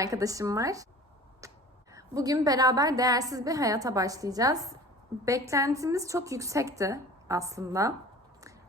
arkadaşım var. Bugün beraber değersiz bir hayata başlayacağız. Beklentimiz çok yüksekti aslında.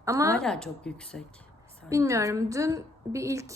Ama Hala çok yüksek. sanki. bilmiyorum. Dün bir ilk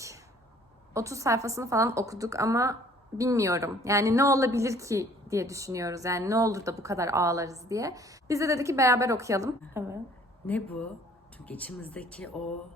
30 sayfasını falan okuduk ama bilmiyorum. Yani ne olabilir ki diye düşünüyoruz. Yani ne olur da bu kadar ağlarız diye. Biz de dedik ki beraber okuyalım. Evet. Ne bu? Çünkü içimizdeki o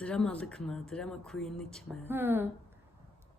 dramalık mı? Drama queenlik mi? Hmm.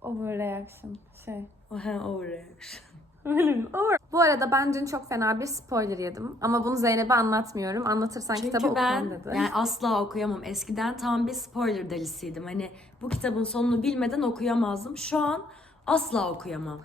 Overreaction şey. O ha overreaction. Bu arada ben dün çok fena bir spoiler yedim. Ama bunu Zeynep'e anlatmıyorum. Anlatırsan kitabı Çünkü ben okumam dedi. yani asla okuyamam. Eskiden tam bir spoiler delisiydim. Hani bu kitabın sonunu bilmeden okuyamazdım. Şu an asla okuyamam.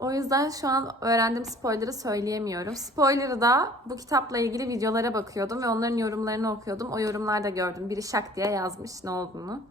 O yüzden şu an öğrendiğim spoiler'ı söyleyemiyorum. Spoiler'ı da bu kitapla ilgili videolara bakıyordum ve onların yorumlarını okuyordum. O yorumlarda gördüm. Biri şak diye yazmış ne olduğunu.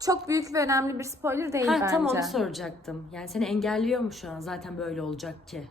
Çok büyük ve önemli bir spoiler değil Ha, bence. tam onu soracaktım. Yani seni engelliyor mu şu an? Zaten böyle olacak ki.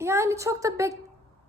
Yani çok da bek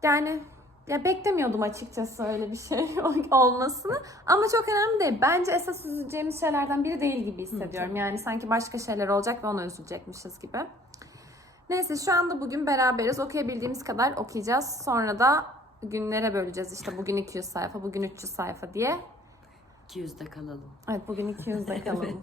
yani ya beklemiyordum açıkçası öyle bir şey olmasını. Ama çok önemli değil. Bence esas üzüleceğimiz şeylerden biri değil gibi hissediyorum. Yani sanki başka şeyler olacak ve ona üzülecekmişiz gibi. Neyse şu anda bugün beraberiz. Okuyabildiğimiz kadar okuyacağız. Sonra da günlere böleceğiz. İşte bugün 200 sayfa, bugün 300 sayfa diye. 200'de kalalım. Evet bugün 200'de kalalım.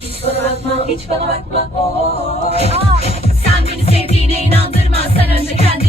Hiç bana bakma, hiç bana bakma. Oo. Sen beni sevdiğine inandırma, sen önce kendini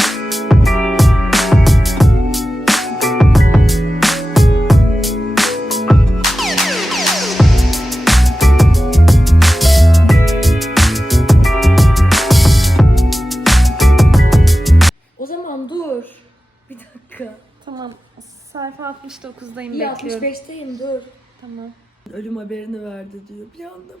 Sayfa 69'dayım Bir bekliyorum. 65'teyim dur. Tamam. Ölüm haberini verdi diyor. Bir anda mı?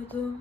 Beklemiyordum.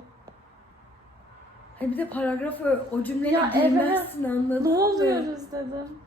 Hani bir de paragrafı o cümleye Ya girmezsin anladın Ne oluyoruz dedim.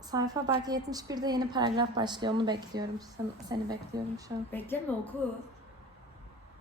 Sayfa belki 71'de yeni paragraf başlıyor. Onu bekliyorum. Sen, seni bekliyorum şu an. Bekleme oku.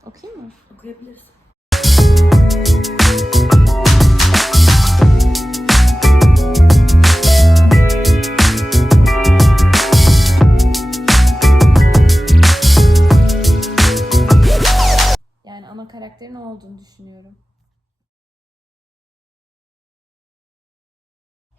Okuyayım mı? Okuyabilirsin.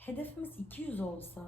Hedefimiz 200 olsa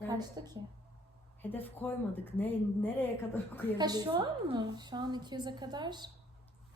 yani Kaçtı ki? hedef koymadık. Ne nereye kadar Ha okuyabiliriz? şu an mı? Şu an 200'e kadar.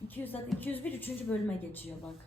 200 zaten 201 3. bölüme geçiyor bak.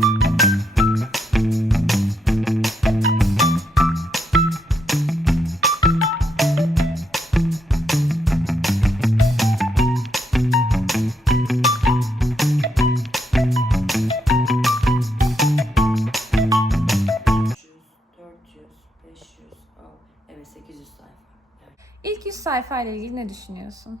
Sayfa ile ilgili ne düşünüyorsun?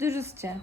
Dürüstçe.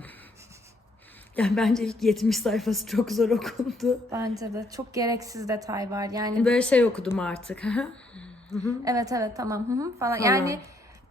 Yani bence ilk 70 sayfası çok zor okundu. Bence de çok gereksiz detay var. Yani Böyle şey okudum artık. Evet evet tamam falan. Yani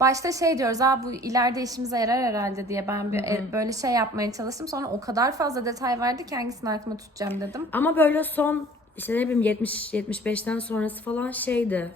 başta şey diyoruz aa bu ileride işimize yarar herhalde diye ben bir e, böyle şey yapmaya çalıştım. Sonra o kadar fazla detay verdi ki hangisini aklıma tutacağım dedim. Ama böyle son işte ne bileyim 70 75'ten sonrası falan şeydi.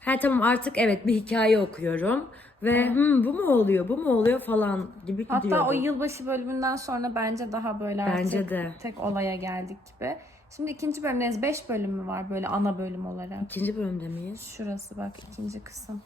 Ha tamam artık evet bir hikaye okuyorum ve "Hmm, bu mu oluyor bu mu oluyor falan gibi gidiyordu. Hatta o yılbaşı bölümünden sonra bence daha böyle artık Bence de. tek olaya geldik gibi. Şimdi ikinci bölümdeyiz. Beş bölüm mü var böyle ana bölüm olarak? İkinci bölümde miyiz? Şurası bak ikinci kısım.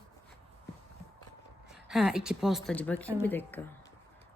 Ha iki postacı bakayım bir dakika.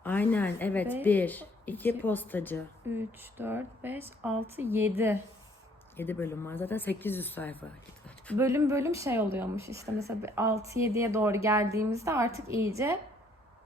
Aynen evet Ve bir. iki postacı. 3, 4, 5, 6, 7. 7 bölüm var zaten 800 sayfa. Bölüm bölüm şey oluyormuş işte mesela 6-7'ye doğru geldiğimizde artık iyice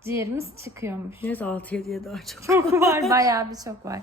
ciğerimiz çıkıyormuş. Neyse 6-7'ye daha çok. Çok var bayağı bir çok var.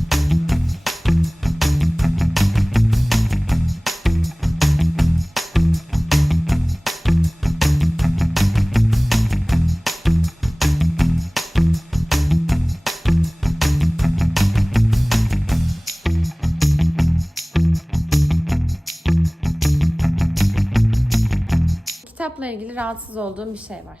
Rahatsız olduğum bir şey var.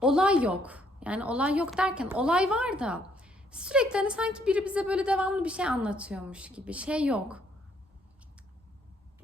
Olay yok. Yani olay yok derken olay var da sürekli hani sanki biri bize böyle devamlı bir şey anlatıyormuş gibi. Şey yok.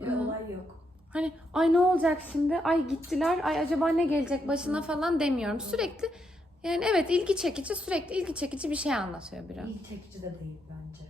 olay yok. Hani ay ne olacak şimdi? Ay gittiler. Ay acaba ne gelecek başına falan demiyorum. Sürekli yani evet ilgi çekici sürekli ilgi çekici bir şey anlatıyor biri. İlgi çekici de değil bence.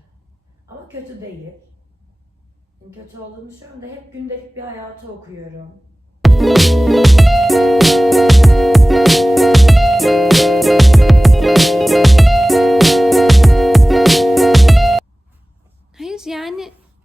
Ama kötü değil. Kötü olduğunu düşünüyorum da hep gündelik bir hayatı okuyorum.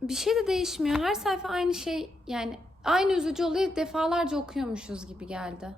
Bir şey de değişmiyor. Her sayfa aynı şey yani aynı üzücü olayı defalarca okuyormuşuz gibi geldi.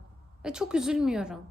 Ve çok üzülmüyorum.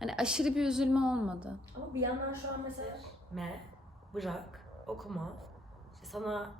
Hani aşırı bir üzülme olmadı. Ama bir yandan şu an mesela me, bırak, okuma. İşte sana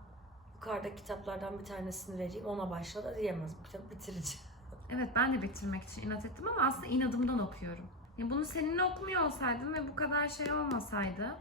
yukarıda kitaplardan bir tanesini vereyim ona başla da diyemez. Bu kitabı bitireceğim. Evet ben de bitirmek için inat ettim ama aslında inadımdan okuyorum. Ya bunu seninle okumuyor olsaydım ve bu kadar şey olmasaydı,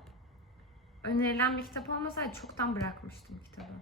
önerilen bir kitap olmasaydı çoktan bırakmıştım kitabı.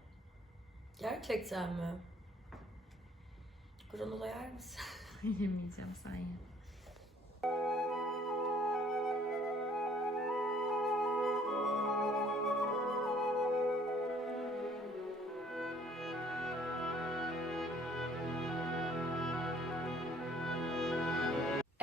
Gerçekten mi? Granola yer misin? Yemeyeceğim sen ye.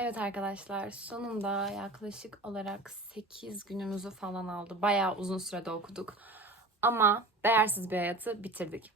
Evet arkadaşlar sonunda yaklaşık olarak 8 günümüzü falan aldı. Bayağı uzun sürede okuduk. Ama değersiz bir hayatı bitirdik.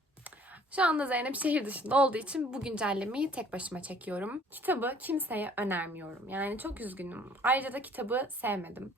Şu anda Zeynep şehir dışında olduğu için bu güncellemeyi tek başıma çekiyorum. Kitabı kimseye önermiyorum. Yani çok üzgünüm. Ayrıca da kitabı sevmedim.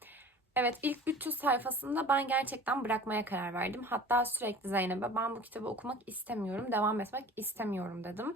Evet ilk 300 sayfasında ben gerçekten bırakmaya karar verdim. Hatta sürekli Zeynep'e ben bu kitabı okumak istemiyorum, devam etmek istemiyorum dedim.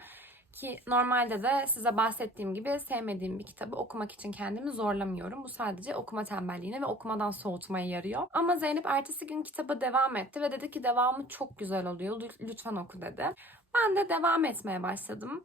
Ki normalde de size bahsettiğim gibi sevmediğim bir kitabı okumak için kendimi zorlamıyorum. Bu sadece okuma tembelliğine ve okumadan soğutmaya yarıyor. Ama Zeynep ertesi gün kitaba devam etti ve dedi ki devamı çok güzel oluyor. Lü- Lütfen oku dedi. Ben de devam etmeye başladım.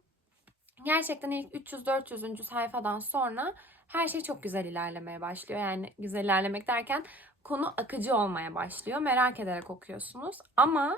Gerçekten ilk 300-400. sayfadan sonra her şey çok güzel ilerlemeye başlıyor. Yani güzel ilerlemek derken konu akıcı olmaya başlıyor. Merak ederek okuyorsunuz. Ama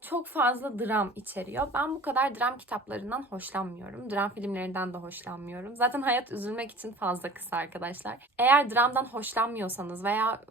çok fazla dram içeriyor. Ben bu kadar dram kitaplarından hoşlanmıyorum. Dram filmlerinden de hoşlanmıyorum. Zaten hayat üzülmek için fazla kısa arkadaşlar. Eğer dramdan hoşlanmıyorsanız veya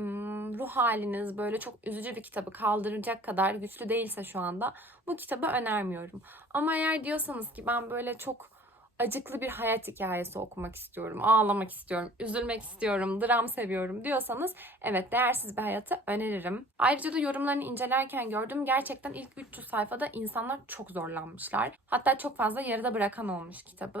ruh haliniz böyle çok üzücü bir kitabı kaldıracak kadar güçlü değilse şu anda bu kitabı önermiyorum. Ama eğer diyorsanız ki ben böyle çok acıklı bir hayat hikayesi okumak istiyorum, ağlamak istiyorum, üzülmek istiyorum, dram seviyorum diyorsanız evet değersiz bir hayatı öneririm. Ayrıca da yorumlarını incelerken gördüm gerçekten ilk 300 sayfada insanlar çok zorlanmışlar. Hatta çok fazla yarıda bırakan olmuş kitabı.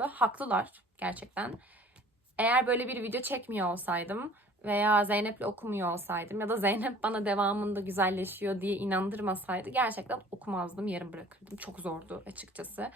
Haklılar gerçekten. Eğer böyle bir video çekmiyor olsaydım veya Zeynep'le okumuyor olsaydım ya da Zeynep bana devamında güzelleşiyor diye inandırmasaydı gerçekten okumazdım, yarım bırakırdım. Çok zordu açıkçası.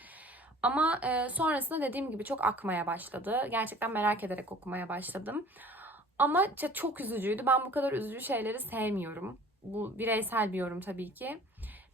Ama e, sonrasında dediğim gibi çok akmaya başladı. Gerçekten merak ederek okumaya başladım. Ama çok üzücüydü. Ben bu kadar üzücü şeyleri sevmiyorum. Bu bireysel bir yorum tabii ki.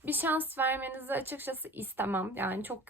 Bir şans vermenizi açıkçası istemem. Yani çok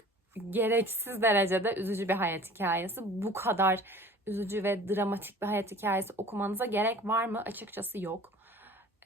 gereksiz derecede üzücü bir hayat hikayesi. Bu kadar üzücü ve dramatik bir hayat hikayesi okumanıza gerek var mı? Açıkçası yok.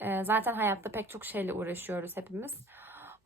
Ee, zaten hayatta pek çok şeyle uğraşıyoruz hepimiz.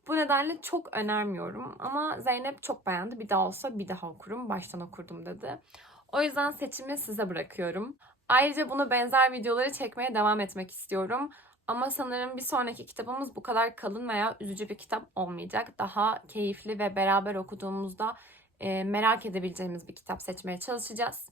Bu nedenle çok önermiyorum. Ama Zeynep çok beğendi. Bir daha olsa bir daha okurum. Baştan okurdum dedi. O yüzden seçimi size bırakıyorum. Ayrıca buna benzer videoları çekmeye devam etmek istiyorum. Ama sanırım bir sonraki kitabımız bu kadar kalın veya üzücü bir kitap olmayacak. Daha keyifli ve beraber okuduğumuzda e, merak edebileceğimiz bir kitap seçmeye çalışacağız.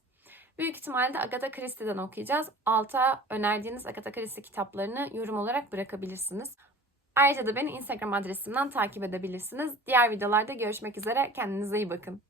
Büyük ihtimalle Agatha Christie'den okuyacağız. Alta önerdiğiniz Agatha Christie kitaplarını yorum olarak bırakabilirsiniz. Ayrıca da beni Instagram adresimden takip edebilirsiniz. Diğer videolarda görüşmek üzere. Kendinize iyi bakın.